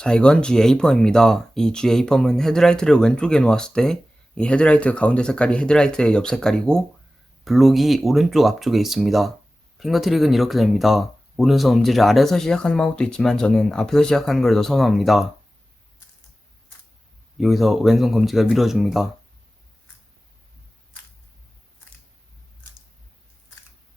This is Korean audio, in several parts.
자, 이건 GA 펌입니다. 이 GA 펌은 헤드라이트를 왼쪽에 놓았을 때 이 헤드라이트 가운데 색깔이 헤드라이트의 옆 색깔이고 블록이 오른쪽 앞쪽에 있습니다. 핑거 트릭은 이렇게 됩니다. 오른손 엄지를 아래에서 시작하는 방법도 있지만 저는 앞에서 시작하는 걸 더 선호합니다. 여기서 왼손 검지가 밀어줍니다.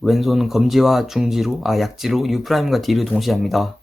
왼손 검지와 중지로, 아, 약지로 U'과 D를 동시에 합니다.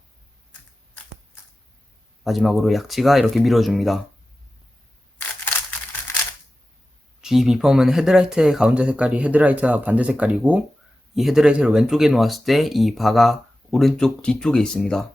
마지막으로 약지가 이렇게 밀어줍니다. G B펌은 헤드라이트의 가운데 색깔이 헤드라이트와 반대 색깔이고 이 헤드라이트를 왼쪽에 놓았을 때 이 바가 오른쪽 뒤쪽에 있습니다.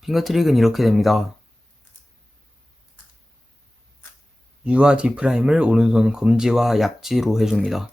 핑거 트릭은 이렇게 됩니다. U와 D'을 오른손 검지와 약지로 해줍니다.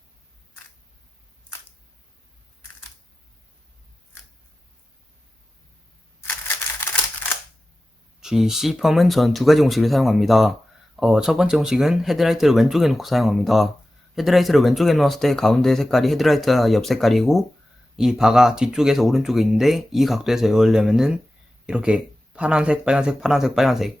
GC 펌은 전 두 가지 공식을 사용합니다. 어, 첫 번째 공식은 헤드라이트를 왼쪽에 놓고 사용합니다. 헤드라이트를 왼쪽에 놓았을 때 가운데 색깔이 헤드라이트와 옆 색깔이고 이 바가 뒤쪽에서 오른쪽에 있는데 이 각도에서 열려면은 이렇게 파란색, 빨간색, 파란색, 빨간색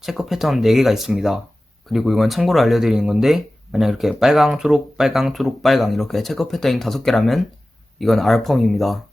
체크 패턴 4개가 있습니다. 그리고 이건 참고로 알려드리는 건데 만약 이렇게 빨강, 초록, 빨강, 초록, 빨강 이렇게 체크 패턴이 5개라면 이건 R펌입니다.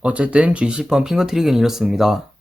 어쨌든 GC펌 핑거 트릭은 이렇습니다.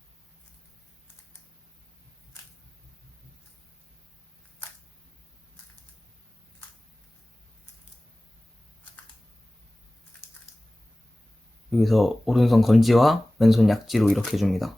여기서 오른손 검지와 왼손 약지로 이렇게 해줍니다.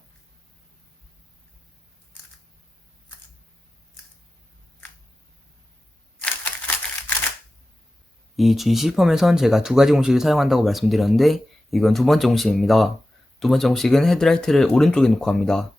이 GC펌에선 제가 두 가지 공식을 사용한다고 말씀드렸는데 이건 두 번째 공식입니다. 두 번째 공식은 헤드라이트를 오른쪽에 놓고 합니다.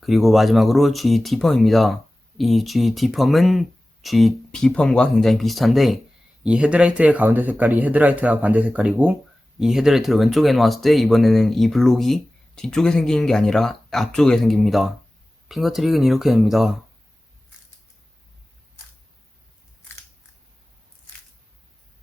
그리고 마지막으로 GD펌입니다. 이 GD펌은 GB펌과 굉장히 비슷한데 이 헤드라이트의 가운데 색깔이 헤드라이트와 반대 색깔이고 이 헤드라이트를 왼쪽에 놓았을 때 이번에는 이 블록이 뒤쪽에 생기는 게 아니라 앞쪽에 생깁니다. 핑거 트릭은 이렇게 됩니다.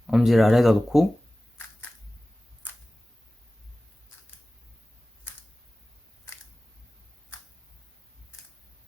엄지를 아래에다 놓고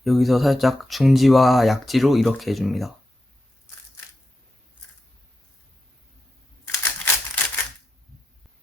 여기서 살짝 중지와 약지로 이렇게 해줍니다.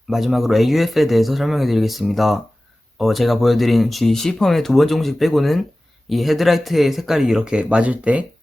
마지막으로 AUF에 대해서 설명해 드리겠습니다. 어, 제가 보여드린 G C펌의 두 번째 공식 빼고는 이 헤드라이트의 색깔이 이렇게 맞을 때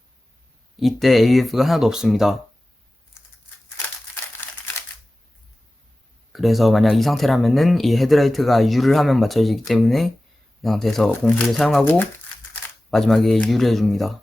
이때 AUF가 하나도 없습니다. 그래서 만약 이 상태라면은 이 헤드라이트가 U를 하면 맞춰지기 때문에 이 상태에서 공식을 사용하고 마지막에 U를 해줍니다.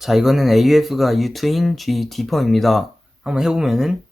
자, 이거는 AUF가 U2인 G D펌입니다. 한번 해보면은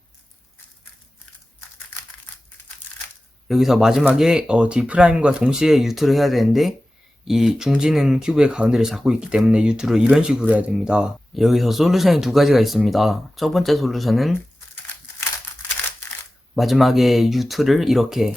여기서 마지막에 어, D'과 동시에 U2를 해야 되는데 이 중지는 큐브의 가운데를 잡고 있기 때문에 U2를 이런 식으로 해야 됩니다. 여기서 솔루션이 두 가지가 있습니다. 첫 번째 솔루션은 마지막에 U2를 이렇게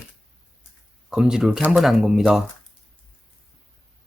검지로 이렇게 한 번 하는 겁니다.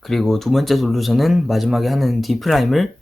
그리고 두 번째 솔루션은 마지막에 하는 D'을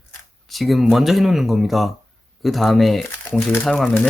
지금 먼저 해놓는 겁니다. 그 다음에 공식을 사용하면은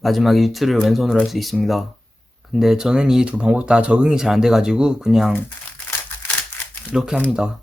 마지막에 U2를 왼손으로 할 수 있습니다. 근데 저는 이 두 방법 다 적응이 잘 안 돼가지고 그냥 이렇게 합니다.